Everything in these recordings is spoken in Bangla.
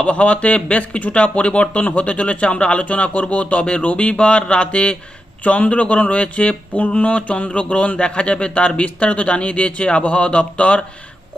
আবহাওয়াতে বেশ কিছুটা পরিবর্তন হতে চলেছে, আমরা আলোচনা করব। তবে রবিবার রাতে চন্দ্রগ্রহণ রয়েছে, পূর্ণ চন্দ্রগ্রহণ দেখা যাবে, তার বিস্তারিত জানিয়ে দিয়েছে আবহাওয়া দপ্তর।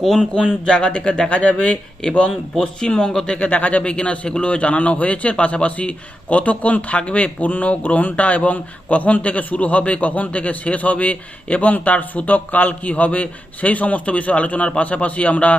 কোন কোন জায়গা থেকে দেখা যাবে এবং পশ্চিমবঙ্গ থেকে দেখা যাবে কিনা সেগুলো জানানো হয়েছে। পাশাপাশি কতক্ষণ থাকবে পূর্ণ গ্রহণটা এবং কখন থেকে শুরু হবে, কখন থেকে শেষ হবে এবং তার সূতক কাল কী হবে, সেই সমস্ত বিষয় আলোচনার পাশাপাশি আমরা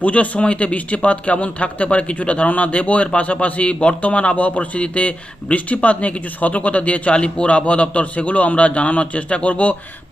পুজোর সময়তে বৃষ্টিপাত কেমন থাকতে পারে কিছুটা ধারণা দেব। এর পাশাপাশি বর্তমান আবহাওয়া পরিস্থিতিতে বৃষ্টিপাত নিয়ে কিছু সতর্কতা দিয়েছে আলিপুর আবহাওয়া দপ্তর, সেগুলো আমরা জানানোর চেষ্টা করব।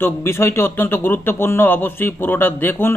তো বিষয়টি অত্যন্ত গুরুত্বপূর্ণ, অবশ্যই পুরোটা দেখুন।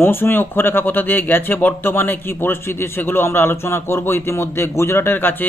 মৌসুমি অক্ষরেখা কোথা দিয়ে গেছে, বর্তমানে কি পরিস্থিতি সেগুলো আমরা আলোচনা করব। ইতিমধ্যে গুজরাটের কাছে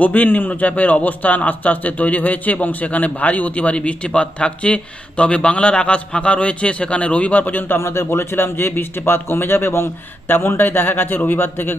গভীর নিম্নচাপের অবস্থান আস্তে আস্তে তৈরি হয়েছে এবং সেখানে ভারী, অতি ভারী বৃষ্টিপাত থাকছে। তবে বাংলার আকাশ ফাঁকা রয়েছে, সেখানে রবিবার পর্যন্ত আপনাদের বলেছিলাম যে বৃষ্টিপাত কমে যাবে এবং তেমনটাই দেখা গেছে রবিবার থেকে,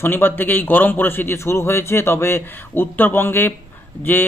শনিবার থেকে এই গরম পরিস্থিতি শুরু হয়েছে। তবে উত্তরবঙ্গে যে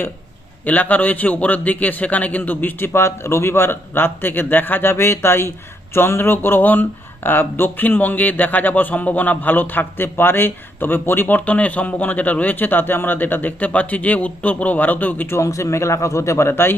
এলাকা রয়েছে উপরের দিকে, সেখানে কিন্তু বৃষ্টিপাত রবিবার রাত থেকে দেখা যাবে। তাই চন্দ্রগ্রহণ দক্ষিণবঙ্গে দেখা যাওয়ার সম্ভাবনা ভালো থাকতে পারে। তবে পরিবর্তনের সম্ভাবনা যেটা রয়েছে, তাতে আমরা যেটা দেখতে পাচ্ছি যে উত্তর পূর্ব ভারতেও কিছু অংশে মেঘলা আকাশ হতে পারে। তাই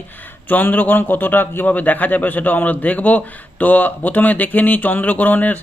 চন্দ্রগ্রহণ কতটা কীভাবে দেখা যাবে সেটাও আমরা দেখব। তো প্রথমে দেখে নিই চন্দ্রগ্রহণের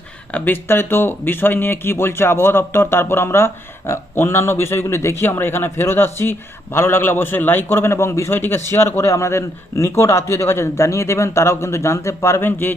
বিস্তারিত বিষয় নিয়ে কি বলছে আবহাওয়া দপ্তর। তারপর আমরা অন্যান্য বিষয়গুলি দেখি, আমরা এখানে ফেরত আসছি। ভালো লাগলে অবশ্যই লাইক করবেন এবং বিষয়টিকে শেয়ার করে আমাদের নিকট আত্মীয়দের কাছে জানিয়ে দেবেন। তারাও কিন্তু জানতে পারবেন যে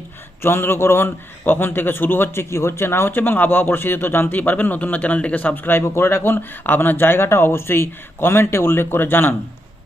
চন্দ্রগ্রহণ কখন থেকে শুরু হচ্ছে, কি হচ্ছে, না হচ্ছে এবং আবহাওয়া পরিস্থিতি তো জানতেই পারবেন। নতুন চ্যানেলটিকে সাবস্ক্রাইবও করে রাখুন। আপনার জায়গাটা অবশ্যই কমেন্টে উল্লেখ করে জানান।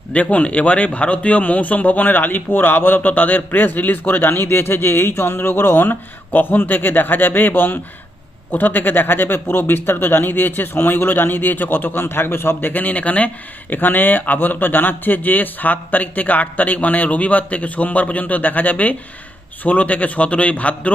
দেখুন, এবারে ভারতীয় মৌসুম ভবনের আলিপুর আবহাওয়া দপ্তর তাদের প্রেস রিলিজ করে জানিয়ে দিয়েছে যে এই চন্দ্রগ্রহণ কখন থেকে দেখা যাবে এবং কোথা থেকে দেখা যাবে পুরো বিস্তারিত জানিয়ে দিয়েছে, সময়গুলো জানিয়ে দিয়েছে, কতক্ষণ থাকবে সব দেখে নিন এখানে। এখানে আবহাওয়া দপ্তর জানাচ্ছে যে সাত তারিখ থেকে আট তারিখ মানে রবিবার থেকে সোমবার পর্যন্ত দেখা যাবে, ষোলো থেকে সতেরোই ভাদ্র।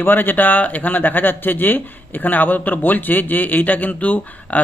এবারে যেটা এখানে দেখা যাচ্ছে যে, এখানে আবহাওয়া দপ্তর বলছে যে এইটা কিন্তু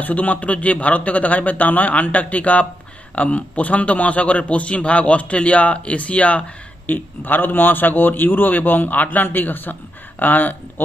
শুধুমাত্র যে ভারত থেকে দেখা যাবে তা নয়, আন্টার্কটিকা প্রশান্ত মহাসাগরের পশ্চিম ভাগ অস্ট্রেলিয়া, এশিয়া ভারত মহাসাগর, ইউরোপ এবং আটলান্টিক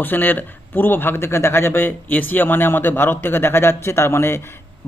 ওশেনের পূর্ব ভাগ থেকে দেখা যাবে। এশিয়া মানে আমাদের ভারত থেকে দেখা যাচ্ছে, তার মানে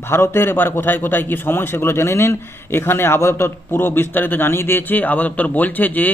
ভারতের এবার কোথায় কোথায় কি সময় সেগুলো জেনে নিন। এখানে আবহাওয়া দপ্তর পুরো বিস্তারিত জানিয়ে দিয়েছে। আবহাওয়া দপ্তর বলছে যে,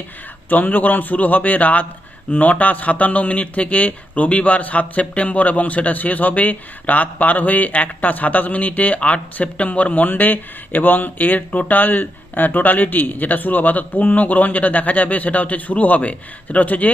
চন্দ্রগ্রহণ শুরু হবে রাত নটা সাতান্ন মিনিট থেকে রবিবার সাত সেপ্টেম্বর এবং সেটা শেষ হবে রাত পার হয়ে একটা সাতাশ মিনিটে আট সেপ্টেম্বর মন্ডে এবং এর টোটাল টোটালিটি যেটা শুরু হবে অর্থাৎ পূর্ণ গ্রহণ যেটা দেখা যাবে সেটা হচ্ছে শুরু হবে। সেটা হচ্ছে যে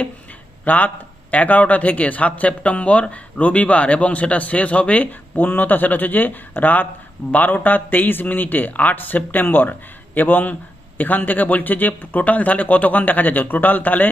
রাত এগারোটা থেকে সাত সেপ্টেম্বর রবিবার এবং সেটা শেষ হবে পূর্ণতা সেটা হচ্ছে যে রাত বারোটা তেইশ মিনিটে আট সেপ্টেম্বর এবং এখান থেকে বলছে যে টোটাল তাহলে কতক্ষণ দেখা যাচ্ছে টোটাল তাহলে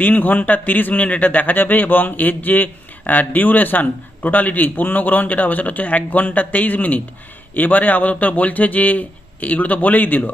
তিন ঘণ্টা তিরিশ মিনিট এটা দেখা যাবে এবং এর যে ডিউরেশান টোটালিটি পূর্ণগ্রহণ যেটা হবে সেটা হচ্ছে এক ঘণ্টা তেইশ মিনিট। এবারে আবহাওয়া বলছে যে, এগুলো তো বলেই দিল।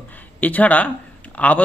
এছাড়া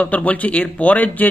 দপ্তর বলছে এর পরের যে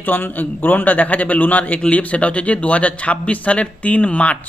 গ্রহণটা দেখা যাবে লুনার এক একলিপ সেটা হচ্ছে যে দু হাজার ছাব্বিশ সালের তিন মার্চ।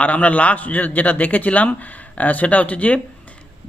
আর আমরা লাস্ট যেটা দেখেছিলাম সেটা হচ্ছে যে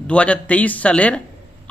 দু হাজার তেইশ সালের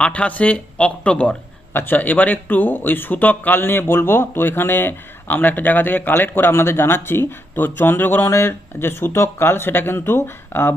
আঠাশে অক্টোবর। আচ্ছা এবার একটু ওই সুতক কাল নিয়ে বলব। তো এখানে আমরা একটা জায়গা থেকে কালেক্ট করে আপনাদের জানাচ্ছি। তো চন্দ্রগ্রহণের যে সূতক কাল, সেটা কিন্তু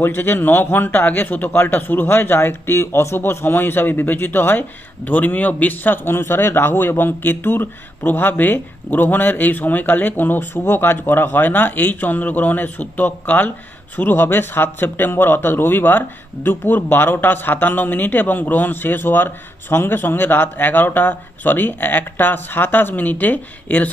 বলছে যে ন ঘণ্টা আগে সূতকালটা শুরু হয়, যা একটি অশুভ সময় হিসাবে বিবেচিত হয়। ধর্মীয় বিশ্বাস অনুসারে রাহু এবং কেতুর প্রভাবে গ্রহণের এই সময়কালে কোনো শুভ কাজ করা হয় না। এই চন্দ্রগ্রহণের সূতক কাল শুরু হবে সাত সেপ্টেম্বর, অর্থাৎ রবিবার, দুপুর বারোটা সাতান্ন মিনিটে এবং গ্রহণ শেষ হওয়ার সঙ্গে সঙ্গে রাত এগারোটা, সরি, একটা সাতাশ মিনিটে এর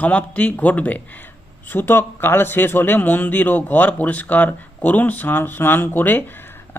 সমাপ্তি ঘটবে। সূতক কাল শেষ হলে মন্দির ও ঘর পরিষ্কার করুন, স্নান করে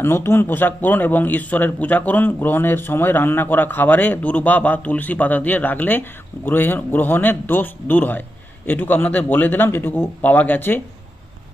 নতুন পোশাক পরুন এবং ঈশ্বরের পূজা করুন। গ্রহণের সময় রান্না করা খাবারে দুর্বা বা তুলসী পাতা দিয়ে রাখলে গ্রহ- গ্রহণের দোষ দূর হয়। এটুকু আপনাদের বলে দিলাম, যেটুকু পাওয়া গেছে।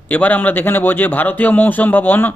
এবার আমরা দেখে নেব যে ভারতীয় মৌসুম ভবন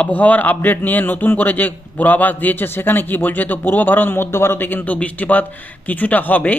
আবহাওয়ার আপডেট নিয়ে নতুন করে যে পূর্বাভাস দিয়েছে, সেখানে কি বলছে? তো পূর্ব ভারত, মধ্য ভারতে কিন্তু বৃষ্টিপাত কিছুটা হবে।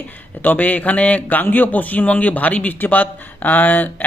তবে এখানে গাঙ্গীয় পশ্চিমবঙ্গে ভারী বৃষ্টিপাত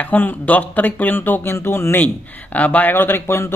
এখন দশ তারিখ পর্যন্ত কিন্তু নেই। বা এগারো তারিখ পর্যন্ত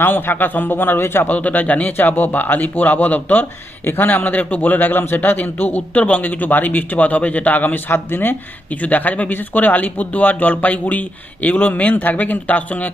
নাও থাকার সম্ভাবনা রয়েছে, আপাতত এটা জানিয়েছে আবহাওয়া আলিপুর আবহাওয়া দপ্তর। এখানে আপনাদের একটু বলে রাখলাম সেটা, কিন্তু উত্তরবঙ্গে কিছু ভারী বৃষ্টিপাত হবে, যেটা আগামী সাত দিনে কিছু দেখা যাবে। বিশেষ করে আলিপুরদুয়ার, জলপাইগুড়ি, এগুলো মেন থাকবে, কিন্তু তার সঙ্গে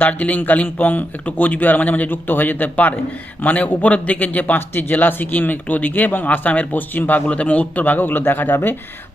দার্জিলিং, কালিম্পং একটু কোচবিহার মাঝে মাঝে যুক্ত হয়ে যেতে পারে। মানে উপরের দিকে যে পাঁচটি জেলা, সিকিম একটু ওদিকে এবং আসামের পশ্চিম ভাগগুলোতে এবং উত্তর ভাগে ওগুলো দেখা যাবে।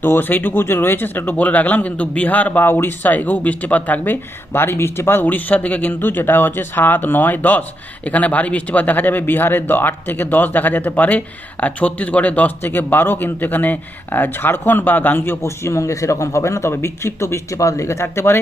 তো সেইটুকু যে রয়েছে সেটা একটু বলে রাখলাম, কিন্তু বিহার বা উড়িষ্যা এগুলো বৃষ্টিপাত থাকবে। ভারী বৃষ্টিপাত উড়িষ্যার দিকে কিন্তু যেটা হচ্ছে সাত, নয়, দশ। এখানে ভারী বৃষ্টিপাত দেখা যাবে বিহারের আট থেকে দশ দেখা যেতে পারে, আর ছত্তিশগড়ে দশ থেকে বারো, কিন্তু এখানে ঝাড়খণ্ড বা গাঙ্গীয় পশ্চিমবঙ্গে সেরকম হবে না, তবে বিক্ষিপ্ত বৃষ্টিপাত লেগে থাকতে পারে।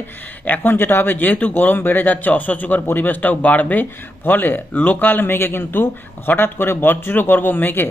এখন যেটা হবে, যেহেতু গরম বেড়ে যাচ্ছে অস্বস্তিকর পরিবেশটাও বাড়বে। ফলে লোকাল মেঘে কিন্তু হঠাৎ করে বজ্র গর্ভ মেঘে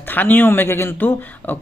স্থানীয় মেঘে কিন্তু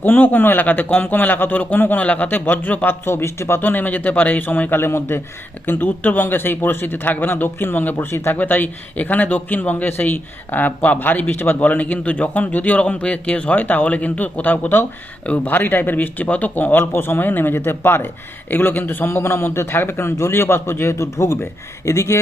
কোনো কোনো এলাকাতে, কম কম এলাকাতে হলে কোনো কোনো এলাকাতে বজ্রপাত সহ বৃষ্টিপাতও নেমে যেতে পারে এই সময়কালের মধ্যে। কিন্তু উত্তরবঙ্গে সেই পরিস্থিতি থাকবে না, দক্ষিণবঙ্গে পরিস্থিতি থাকবে, তাই এখানে দক্ষিণবঙ্গে সেই ভারী বৃষ্টিপাত বলেনি। কিন্তু যখন যদি ওরকম কেস হয়, তাহলে কিন্তু কোথাও কোথাও ভারী টাইপের বৃষ্টিপাতও অল্প সময়ে নেমে যেতে পারে। এগুলো কিন্তু সম্ভাবনার মধ্যে থাকবে, কারণ জলীয় বাষ্প যেহেতু ঢুকবে, এদিকে এদিকে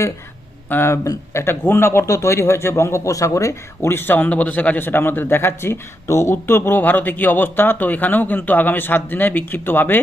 একটা ঘূর্ণাবর্ত তৈরি হয়েছে বঙ্গোপসাগরে, উড়িষ্যা অন্ধ্রপ্রদেশের কাছে সেটা আমাদের দেখাচ্ছি। তো উত্তর পূর্ব ভারতে কি অবস্থা? তো এখানেও কিন্তু আগামী সাত দিনে বিক্ষিপ্তভাবে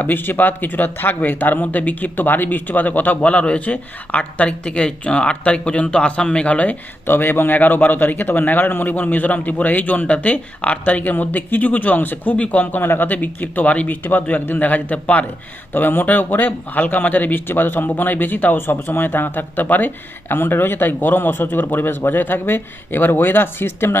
বৃষ্টিপাত কিছুটা থাকবে। তার মধ্যে বিক্ষিপ্ত ভারী বৃষ্টিপাতের কথা বলা রয়েছে। আট তারিখ থেকে আট তারিখ পর্যন্ত আসাম মেঘালয়ে, তবে এবং এগারো বারো তারিখে, তবে নাগাল্যান্ড, মণিপুর, মিজোরাম, ত্রিপুরা এই জোনটাতে আট তারিখের মধ্যে কিছু কিছু অংশে খুবই কম কম এলাকাতে বিক্ষিপ্ত ভারী বৃষ্টিপাত দু একদিন দেখা যেতে পারে। তবে মোটের উপরে হালকা মাঝারি বৃষ্টিপাতের সম্ভাবনাই বেশি, তাও সবসময় থাকতে পারে। এমনটা রয়েছে, তাই গরম অস্বস্তিকর পরিবেশ বজায় থাকবে। এবার ওয়েদার সিস্টেমটা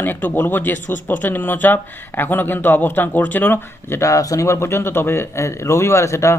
নিয়ে একটু বলব যে, সুস্পষ্ট নিম্নচাপ এখনও কিন্তু অবস্থান করছিল যেটা শনিবার পর্যন্ত, তবে রবিবারে সেটা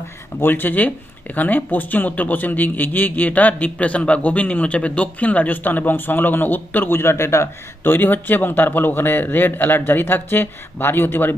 বলছে যে, এখানে পশ্চিম উত্তর পশ্চিম দিক এগিয়ে গিয়ে এটা ডিপ্রেশন বা গভীর নিম্নচাপে দক্ষিণ রাজস্থান এবং সংলগ্ন উত্তর গুজরাটে এটা তৈরি হচ্ছে এবং তার ফলে ওখানে রেড অ্যালার্ট জারি থাকছে। ভারী হতে পারে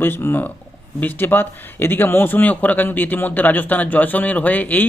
বৃষ্টিপাত। এদিকে মৌসুমী অক্ষরেখা কিন্তু ইতিমধ্যে রাজস্থানের জয়সলমীর হয়ে এই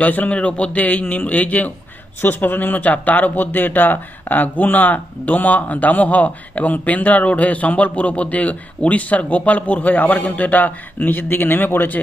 জয়সলমীরের ওপর দিয়ে এই এই যে সুস্পষ্ট নিম্নচাপ। তার উপর দিয়ে এটা গুনা, দোমা, দামোহ এবং পেন্দ্রা রোড হয়ে সম্বলপুর ওপর দিয়ে উড়িষ্যার গোপালপুর হয়ে আবার কিন্তু এটা নিচের দিকে নেমে পড়েছে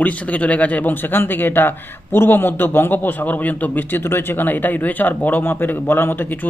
উড়িষ্যা থেকে চলে গেছে এবং সেখান থেকে এটা পূর্ব, মধ্য বঙ্গোপসাগর পর্যন্ত বিস্তৃত রয়েছে। এখানে এটাই রয়েছে আর বড় মাপের বলার মতো কিছু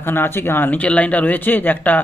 এখানে আছে কি? হ্যাঁ নিচের লাইনটা রয়েছে যে একটা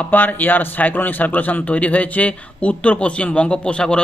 আপার এয়ার সাইক্লোনিক সার্কুলেশন তৈরি হয়েছে। উত্তর, পশ্চিম বঙ্গোপসাগর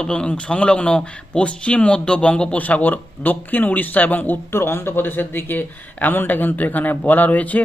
সংলগ্ন পশ্চিম, মধ্য বঙ্গোপসাগর, দক্ষিণ উড়িষ্যা এবং উত্তর অন্ধ্রপ্রদেশের দিকে এমনটা কিন্তু এখানে বলা রয়েছে,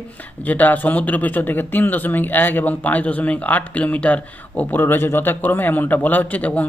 যেটা সমুদ্রপৃষ্ঠ থেকে তিন দশমিক এক এবং পাঁচ দশমিক আট কিলোমিটার ওপরে রয়েছে যথাক্রমে। এমনটা বলা হচ্ছে এবং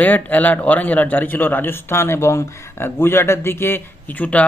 রেড অ্যালার্ট, অরেঞ্জ অ্যালার্ট জারি ছিল রাজস্থান এবং গুজরাটের দিকে। কিছুটা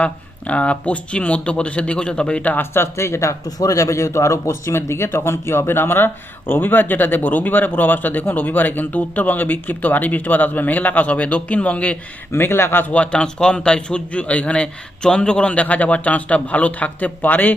পশ্চিম মধ্যপ্রদেশের দিকে হচ্ছে, তবে এটা আস্তে আস্তে যেটা একটু সরে যাবে যেহেতু আরও পশ্চিমের দিকে, তখন কি হবে না? আমরা রবিবার যেটা দেবো রবিবারের পূর্বাভাসটা দেখুন, রবিবারে কিন্তু উত্তরবঙ্গে বিক্ষিপ্ত ভারী বৃষ্টিপাত আসবে, মেঘলা আকাশ হবে। দক্ষিণবঙ্গে মেঘলা আকাশ হওয়ার চান্স কম, তাই সূর্য, এখানে চন্দ্রগ্রহণ দেখা যাওয়ার চান্সটা ভালো থাকতে পারে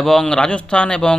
এবং রাজস্থান এবং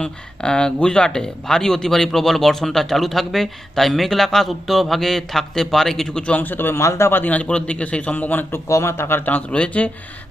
গুজরাটে ভারী, অতি ভারী প্রবল বর্ষণটা চালু থাকবে। তাই মেঘলা আকাশ উত্তর ভাগে থাকতে পারে কিছু কিছু অংশে, তবে মালদা বা দিনাজপুরের দিকে সেই সম্ভাবনা একটু কম থাকার চান্স রয়েছে।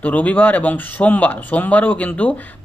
তো রবিবার এবং সোমবার, সোমবারেও কিন্তু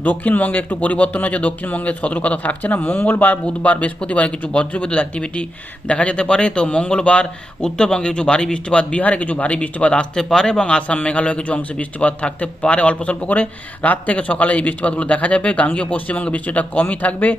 দক্ষিণবঙ্গে একটু পরিবর্তন হয়েছে, দক্ষিণবঙ্গে সতর্কতা থাকছে না। মঙ্গলবার, বুধবার, বৃহস্পতিবার কিছু বজ্রবিদ্যুৎ অ্যাক্টিভিটি দেখা যেতে পারে। তো মঙ্গলবার, উত্তরবঙ্গে কিছু ভারী বৃষ্টিপাত, বিহারে কিছু ভারী বৃষ্টিপাত আসতে পারে এবং আসাম, মেঘালয়ে কিছু অংশে বৃষ্টিপাত থাকতে পারে। অল্প স্বল্প করে রাত থেকে সকালে এই বৃষ্টিপাতগুলো দেখা যাবে। গাঙ্গীয় পশ্চিমবঙ্গে বৃষ্টিটা কমই থাকবে।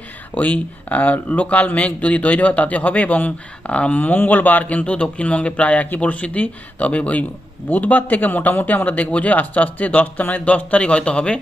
ওই লোকাল মেঘ যদি তৈরি হয় তাতে হবে এবং মঙ্গলবার কিন্তু দক্ষিণবঙ্গে প্রায় একই পরিস্থিতি। তবে ওই বুধবার থেকে মোটামুটি আমরা দেখব যে আস্তে আস্তে দশ মানে দশ তারিখ হয়তো হবে।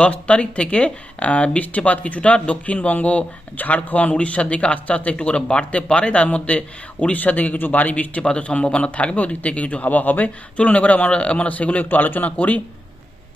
দশ তারিখ থেকে বৃষ্টিপাত কিছুটা দক্ষিণবঙ্গ, ঝাড়খণ্ড, উড়িষ্যার দিকে আস্তে আস্তে একটু করে বাড়তে পারে। তার মধ্যে উড়িষ্যা থেকে কিছু ভারী বৃষ্টিপাতের সম্ভাবনা থাকবে, ওদিক থেকে কিছু হাওয়া হবে। চলুন এবার আমরা আমরা সেগুলো একটু আলোচনা করি।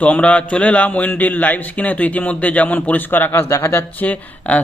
তো আমরা চলে এলাম উইন্ডিল লাইভ স্ক্রিনে তো ইতিমধ্যে যেমন পরিষ্কার আকাশ দেখা যাচ্ছে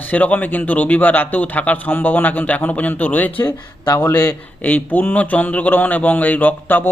সেরকমই কিন্তু রবিবার রাতেও থাকার সম্ভাবনা কিন্তু এখনও পর্যন্ত রয়েছে। তাহলে এই পূর্ণ চন্দ্রগ্রহণ এবং এই রক্তাব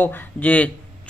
যে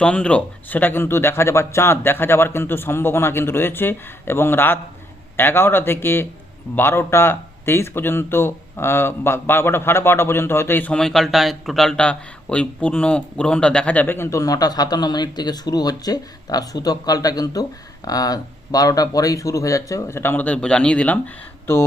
চন্দ্র, সেটা কিন্তু দেখা যাবার চাঁদ, দেখা যাবার কিন্তু সম্ভাবনা কিন্তু রয়েছে। এবং রাত এগারোটা থেকে বারোটা তেইশ পর্যন্ত বারোটা, সাড়ে বারোটা পর্যন্ত হয়তো এই সময়কালটায় টোটালটা ওই পূর্ণ গ্রহণটা দেখা যাবে, কিন্তু নটা সাতান্ন মিনিট থেকে শুরু হচ্ছে। তার সূতককালটা কিন্তু বারোটা পরেই শুরু হয়ে যাচ্ছে, সেটা আমাদের জানিয়ে দিলাম। তো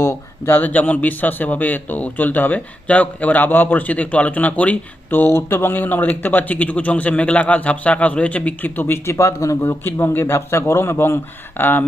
যাদের যেমন বিশ্বাস, সেভাবে তো চলতে হবে। যাই হোক, এবার আবহাওয়া পরিস্থিতি একটু আলোচনা করি। তো উত্তরবঙ্গে কিন্তু আমরা দেখতে পাচ্ছি কিছু কিছু অংশে মেঘলা আকাশ, ঝাপসা আকাশ রয়েছে, বিক্ষিপ্ত বৃষ্টিপাত দক্ষিণবঙ্গে ভ্যাবসা গরম এবং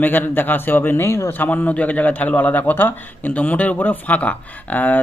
মেঘের দেখা সেভাবে নেই। সামান্য দু এক জায়গায় থাকলেও আলাদা কথা, কিন্তু মোটের উপরে ফাঁকা।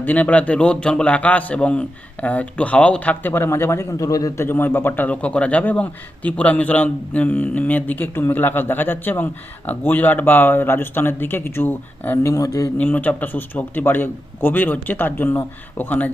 দিনের বেলাতে রোদ, ঝলমলে আকাশ এবং একটু হাওয়াও থাকতে পারে মাঝে মাঝে, কিন্তু রোদের তেজময় ব্যাপারটা লক্ষ্য করা যাবে এবং ত্রিপুরা, মিজোরাম মেয়ের দিকে একটু মেঘলা আকাশ দেখা যাচ্ছে এবং গুজরাট বা রাজস্থানের দিকে কিছু নিম্ন যে নিম্নচাপটা সুস্থ শক্তি বাড়িয়ে গভীর হচ্ছে, তার জন্য ওখানে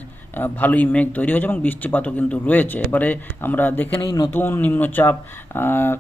ভালোই মেঘ তৈরি হয়েছে এবং বৃষ্টিপাতও কিন্তু রয়েছে। এবারে আমরা দেখে নিই নতুন নিম্নচাপ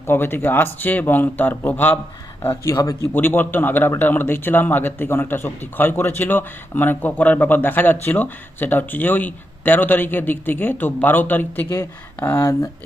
কবে থেকে আসছে এবং তার প্রভাব কি হবে, কি পরিবর্তন, আগের আপডেটে আমরা দেখছিলাম, আগের থেকে অনেকটা শক্তি ক্ষয় করেছিল মানে করার ব্যাপার দেখা যাচ্ছিল। সেটা হচ্ছে যে ওই তেরো তারিখের দিক থেকে, তো বারো তারিখ থেকে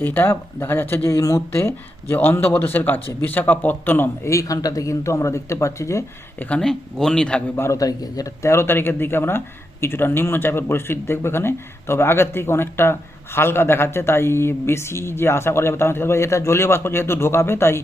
এটা দেখা যাচ্ছে যে এই মুহূর্তে যে অন্ধ্রপ্রদেশের কাছে বিশাখাপত্তনম, এইখানটাতে কিন্তু আমরা দেখতে পাচ্ছি যে এখানে ঘূর্ণি থাকবে বারো তারিখে। যেটা তেরো তারিখের দিকে আমরা কিছুটা নিম্নচাপের পরিস্থিতি দেখব এখানে। তবে আগের থেকে অনেকটা হালকা দেখাচ্ছে, তাই বেশি যে আশা করা যাবে তার থেকে এটা জলীয় বাষ্প যেহেতু ঢোকাবে, তাই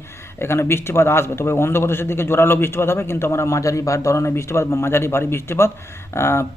এখানে বৃষ্টিপাত আসবে। তবে অন্ধ্রপ্রদেশের দিকে জোরালো বৃষ্টিপাত হবে, কিন্তু আমরা মাঝারি ভার ধরনের বৃষ্টিপাত মাঝারি ভারী বৃষ্টিপাত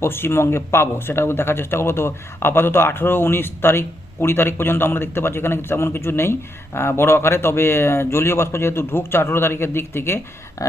পশ্চিমবঙ্গে পাবো, সেটাও দেখার চেষ্টা করব। তো আপাতত আঠেরো, উনিশ তারিখ কুড়ি তারিখ পর্যন্ত আমরা দেখতে পাচ্ছি এখানে তেমন কিছু নেই বড় আকারে। তবে জলীয় বাষ্প যেহেতু ঢুকছে আঠেরো তারিখের দিক থেকে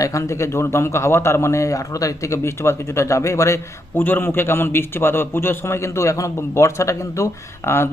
এখান থেকে দমকা হাওয়া, তার মানে আঠেরো তারিখ থেকে বৃষ্টিপাত কিছুটা যাবে। এবারে পুজোর মুখে কেমন বৃষ্টিপাত হবে? পুজোর সময় কিন্তু এখনও বর্ষাটা কিন্তু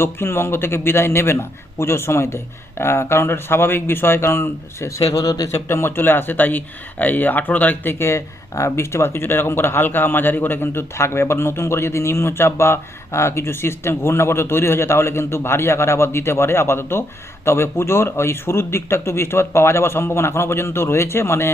দক্ষিণবঙ্গ থেকে বিদায় নেবে না পুজোর সময়তে। কারণ এটা স্বাভাবিক বিষয়, কারণ শেষ হতে হতে সেপ্টেম্বর চলে আসে, তাই এই আঠেরো তারিখ থেকে বৃষ্টিপাত কিছুটা এরকম করে হালকা মাঝারি করে কিন্তু থাকবে। এবার নতুন করে যদি নিম্নচাপ বা কিছু সিস্টেম ঘূর্ণাবর্ত তৈরি হয়ে যায়, তাহলে কিন্তু ভারী আকারে আবার দিতে পারে আপাতত। তবে পুজোর ওই শুরুর দিকটা একটু বৃষ্টিপাত পাওয়া যাওয়ার সম্ভাবনা এখনও পর্যন্ত রয়েছে। মানে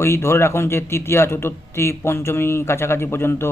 ওই ধরে রাখুন যে তৃতীয়া, চতুর্থী, পঞ্চমী কাছাকাছি পর্যন্ত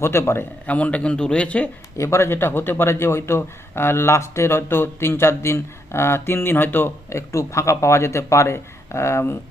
হতে পারে। এমনটা কিন্তু রয়েছে। এবারে যেটা হতে পারে যে হয়তো লাস্টের হয়তো তিন, চার দিন তিন দিন হয়তো একটু ফাঁকা পাওয়া যেতে পারে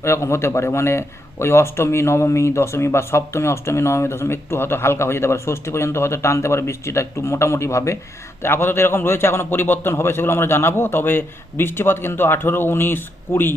এরকম হতে পারে। মানে ওই অষ্টমী, নবমী, দশমী বা সপ্তমী, অষ্টমী, নবমী, দশমী একটু হয়তো হালকা হয়ে যেতে পারে। ষষ্ঠী পর্যন্ত হয়তো টানতে পারে বৃষ্টিটা একটু মোটামুটিভাবে তো আপাতত এরকম রয়েছে এখনও পরিবর্তন হবে সেগুলো আমরা জানাব। তবে বৃষ্টিপাত কিন্তু আঠেরো, উনিশ, কুড়ি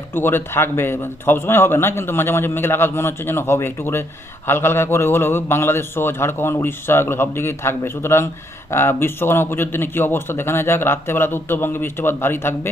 একটু করে থাকবে। সবসময় হবে না, কিন্তু মাঝে মাঝে মেঘলা আকাশ মনে হচ্ছে যেন হবে। একটু করে হালকা হালকা করে হলেও বাংলাদেশ সহ ঝাড়খণ্ড, উড়িষ্যা এগুলো সব দিকেই থাকবে। সুতরাং বিশ্বকর্মা পুজোর দিনে কী অবস্থা দেখা নেওয়া যাক রাত্রেবেলাতে উত্তরবঙ্গে বৃষ্টিপাত ভারী থাকবে।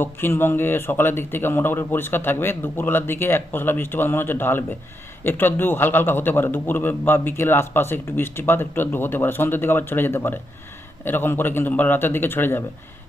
দক্ষিণবঙ্গে সকালের দিক থেকে মোটামুটি পরিষ্কার থাকবে। দুপুরবেলার দিকে এক পশলা বৃষ্টিপাত মনে হচ্ছে ঢালবে। একটু আধটু হালকা হালকা হতে পারে। দুপুর বা বিকেলের আশপাশে একটু বৃষ্টিপাত, একটু আধটু হতে পারে। সন্ধ্যের দিকে আবার ছেড়ে যেতে পারে। এরকম করে কিন্তু রাতের দিকে ছেড়ে যাবে।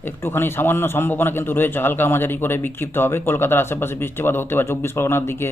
একটুখানি সামান্য সম্ভাবনা কিন্তু রয়েছে। হালকা মাঝারি করে বিক্ষিপ্ত হবে। কলকাতার আশেপাশে বৃষ্টিপাত হতে পারে। চব্বিশ পরগনার দিকে।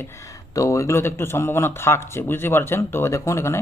তো এগুলোতে একটু সম্ভাবনা থাকছে। বুঝতে পারছেন? তো দেখুন এখানে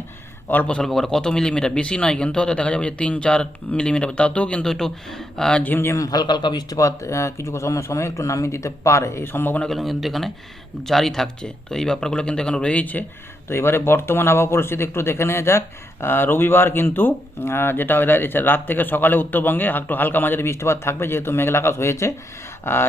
অল্প স্বল্প করে। কত মিলিমিটার বেশি নয় কিন্তু হয়তো দেখা যাবে যে তিন, চার মিলিমিটার তাতেও কিন্তু একটু ঝিমঝিম হালকা হালকা বৃষ্টিপাত কিছু সময় সময় একটু নামিয়ে দিতে পারে। এই সম্ভাবনাগুলো কিন্তু এখানে জারি থাকছে। তো এই ব্যাপারগুলো কিন্তু এখানে রয়েছে। তো এবারে বর্তমান আবহাওয়া পরিস্থিতি একটু দেখে নেওয়া যাক। রবিবার কিন্তু যেটা রাত থেকে সকালে উত্তরবঙ্গে একটু হালকা মাঝারি বৃষ্টিপাত থাকবে, যেহেতু মেঘলা আকাশ হয়েছে।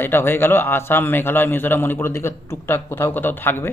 এটা হয়ে গেল আসাম, মেঘালয়, মিজোরাম, মণিপুরের দিকে টুকটাক কোথাও কোথাও থাকবে।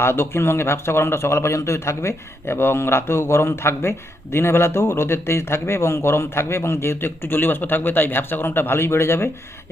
আর দক্ষিণবঙ্গে ব্যবসা গরমটা সকাল পর্যন্তই থাকবে এবং রাতেও গরম থাকবে, দিনের বেলাতেও রোদের তেজ থাকবে এবং গরম থাকবে এবং যেহেতু একটু জলীয় বাষ্প থাকবে তাই ব্যবসা গরমটা ভালোই বেড়ে যাবে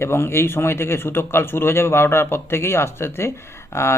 এবং এই সময় থেকে সূতককাল শুরু হয়ে যাবে বারোটার পর থেকেই আস্তে আস্তে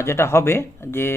যেটা হবে যে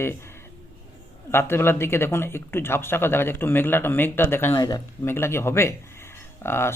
রাত্রেবেলার দিকে দেখুন একটু ঝাপসা আকাশ দেখা যায় একটু মেঘলাটা মেঘটা দেখা যায় মেঘলা কি হবে?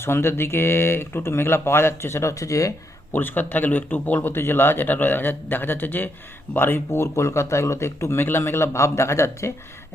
সন্ধ্যের দিকে একটু একটু মেঘলা পাওয়া যাচ্ছে, সেটা হচ্ছে যে পরিষ্কার থাকলেও একটু উপকূলবর্তী জেলা যেটা দেখা যাচ্ছে যে বারুইপুর, কলকাতা এগুলোতে একটু মেঘলা মেঘলা ভাব দেখা যাচ্ছে।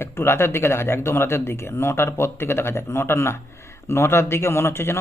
একটু রাতের দিকে দেখা যায়, একদম রাতের দিকে। নটার পর থেকে দেখা যাক। নটার না, নটার দিকে মনে হচ্ছে যেন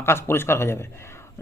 আকাশ পরিষ্কার হয়ে যাবে।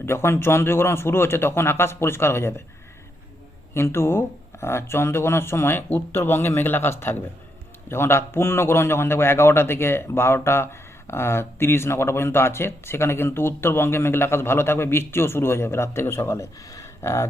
যখন চন্দ্রগ্রহণ শুরু হচ্ছে তখন আকাশ পরিষ্কার হয়ে যাবে। কিন্তু চন্দ্রগ্রহণের সময় উত্তরবঙ্গে মেঘলা আকাশ থাকবে। যখন রাত পূর্ণগ্রহণ যখন দেখব এগারোটা থেকে বারোটা তিরিশ না কটা পর্যন্ত আছে। সেখানে কিন্তু উত্তরবঙ্গে মেঘলা আকাশ ভালো থাকবে, বৃষ্টিও শুরু হয়ে যাবে রাত থেকে সকালে।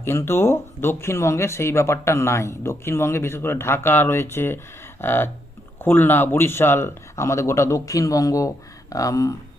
কিন্তু দক্ষিণবঙ্গে সেই ব্যাপারটা নাই। দক্ষিণবঙ্গে বিশেষ করে ঢাকা রয়েছে খুলনা, বরিশাল, আমাদের গোটা দক্ষিণবঙ্গ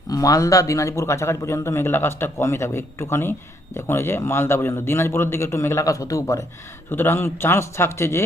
মালদা, দিনাজপুর কাছাকাছি পর্যন্ত মেঘলা আকাশটা কমই থাকবে। একটুখানি দেখুন এই যে মালদা পর্যন্ত। দিনাজপুরের দিকে একটু মেঘলা আকাশ হতেও পারে। সুতরাং চান্স থাকছে যে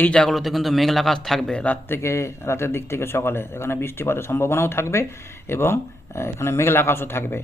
এই জায়গাগুলোতে কিন্তু মেঘলা আকাশ থাকবে রাত থেকে, রাতের দিক থেকে সকালে। এখানে বৃষ্টিপাতের সম্ভাবনাও থাকবে এবং এখানে মেঘলা আকাশও থাকবে।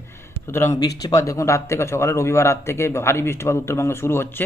সুতরাং বৃষ্টিপাত দেখুন রাত থেকে সকালে, রবিবার রাত থেকে ভারী বৃষ্টিপাত উত্তরবঙ্গে শুরু হচ্ছে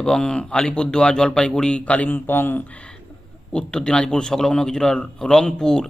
এবং আলিপুরদুয়ার, জলপাইগুড়ি, কালিম্পং, উত্তর দিনাজপুর, সংলগ্ন কিছুটা রংপুর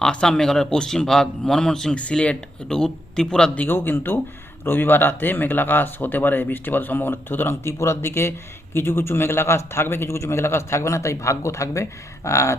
আসাম, মেঘালয়ের পশ্চিম ভাগ, মনমোহন সিলেট, একটু ত্রিপুরার দিকেও কিন্তু রবিবার রাতে মেঘলাকাশ হতে পারে। বৃষ্টিপাতের সম্ভাবনা সুতরাং ত্রিপুরার দিকে কিছু কিছু মেঘলাকাশ থাকবে, কিছু কিছু মেঘলাকাশ থাকবে না, তাই ভাগ্য থাকবে।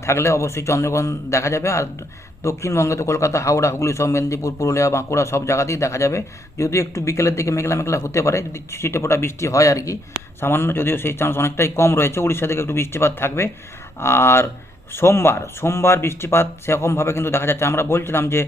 থাকলে অবশ্যই চন্দ্রগ্রহণ দেখা যাবে। আর দক্ষিণবঙ্গে তো কলকাতা, হাওড়া, হুগলি সব মেদিনীপুর, পুরুলিয়া, বাঁকুড়া সব জায়গাতেই দেখা যাবে। যদিও একটু বিকেলের দিকে মেঘলা মেঘলা হতে পারে, যদি ছিটে ফোটা বৃষ্টি হয় আর কি। সামান্য যদিও সেই চান্স অনেকটাই কম রয়েছে, উড়িষ্যা থেকে একটু বৃষ্টিপাত থাকবে। আর সোমবার সোমবার বৃষ্টিপাত সেরকমভাবে কিন্তু দেখা যাচ্ছে আমরা বলছিলাম যে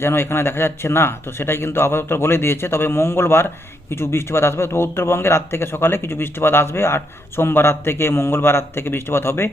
যেন এখানে দেখা যাচ্ছে না, তো সেটাই কিন্তু আপাতত বলে দিয়েছে। তবে মঙ্গলবার কিছু বৃষ্টিপাত আসবে। তো উত্তরবঙ্গে রাত থেকে সকালে কিছু বৃষ্টিপাত আসবে আর সোমবার রাত থেকে, মঙ্গলবার রাত থেকে বৃষ্টিপাত হবে।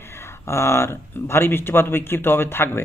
আর ভারী বৃষ্টিপাত বিক্ষিপ্তভাবে থাকবে।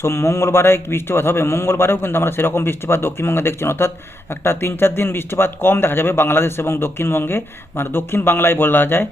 সো মঙ্গলবারে বৃষ্টিপাত হবে? মঙ্গলবারেও কিন্তু আমরা সেরকম বৃষ্টিপাত দক্ষিণবঙ্গে দেখছি অর্থাৎ একটা তিন চার দিন বৃষ্টিপাত কম দেখা যাবে বাংলাদেশ এবং দক্ষিণবঙ্গে। মানে দক্ষিণ বাংলায় বলা যায়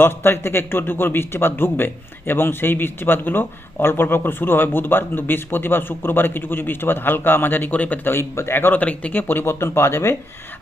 দশ তারিখ থেকে একটু একটু করে বৃষ্টিপাত ঢুকবে এবং সেই বৃষ্টিপাতগুলো অল্প অল্প করে শুরু হবে বুধবার। কিন্তু বৃহস্পতিবার, শুক্রবারে কিছু কিছু বৃষ্টিপাত হালকা মাঝারি করে পেতে হবে এই এগারো তারিখ থেকে পরিবর্তন পাওয়া যাবে।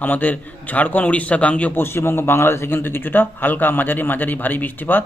আমাদের ঝাড়খণ্ড, উড়িষ্যা, গাঙ্গীয়, পশ্চিমবঙ্গ, বাংলাদেশে কিন্তু কিছুটা হালকা মাঝারি মাঝারি ভারী বৃষ্টিপাত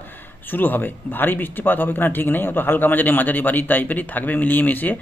শুরু হবে। ভারী বৃষ্টিপাত হবে কিনা ঠিক নেই, অত হালকা মাঝারি মাঝারি বাড়ি টাইপেরই থাকবে মিলিয়ে মিশিয়ে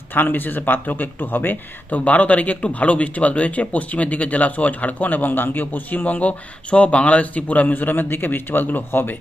স্থান বিশেষে পার্থক্য একটু হবে। তো বারো তারিখে একটু ভালো বৃষ্টিপাত রয়েছে। পশ্চিমের দিকে জেলা সহ ঝাড়খণ্ড এবং গাঙ্গীয় পশ্চিমবঙ্গ সহ বাংলাদেশ, ত্রিপুরা, মিজোরামের দিকে বৃষ্টিপাতগুলো হবে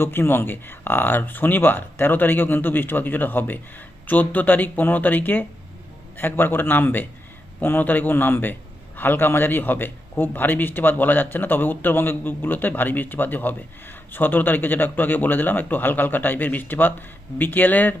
দক্ষিণবঙ্গে। আর শনিবার তেরো তারিখেও কিন্তু বৃষ্টিপাত কিছুটা হবে। চোদ্দ তারিখ, পনেরো তারিখে একবার করে নামবে, পনেরো তারিখেও নামবে। হালকা মাঝারি হবে। খুব ভারী বৃষ্টিপাত বলা যাচ্ছে না, তবে উত্তরবঙ্গগুলোতে ভারী বৃষ্টিপাতই হবে। সতেরো তারিখে যেটা একটু আগে বলে দিলাম, একটু হালকা হালকা টাইপের বৃষ্টিপাত। বিকেলের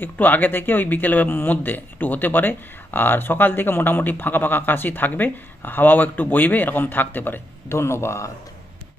একটু আগে থেকে ওই বিকেলের মধ্যে একটু হতে পারে। আর সকাল থেকে মোটামুটি ফাঁকা ফাঁকা কাশি থাকবে, হাওয়াও একটু বইবে, এরকম থাকতে পারে। ধন্যবাদ।